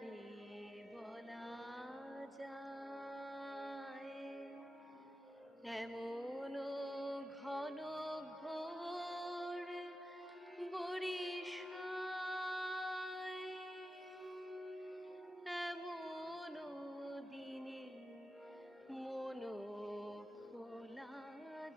রে বলা যায়। এমন ঘন ঘোর বরিশায় এমন দিনে মন খোলা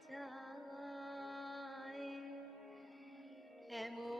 যায়। এমন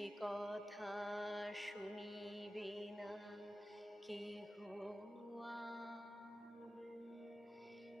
সে কথা শুনিবে না কেহ।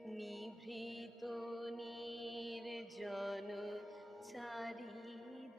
নিভৃত নির্জন চারিধার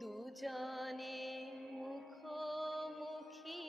দুজনে মুখোমুখি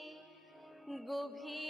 গভীর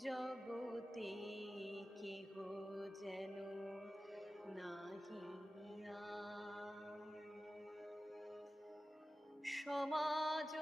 জগতে কেহ যেন নাহিয়া সমাজ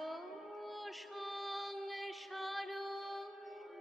সংসার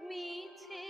মিছে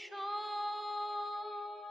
সব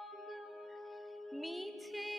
মিছে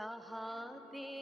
তাহাতে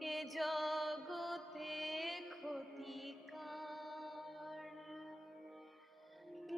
এ জগতে ক্ষতিকার।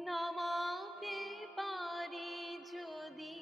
নামাতে পারি যদি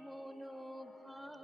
মনোভার।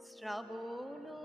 শ্রাবণ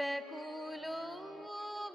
ব্যাকুল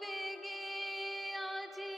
বেগে আজি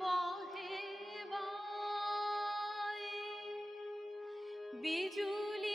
বহে বিজুলি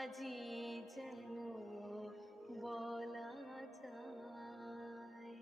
আজি যেন বলা যায়।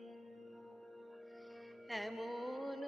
এমন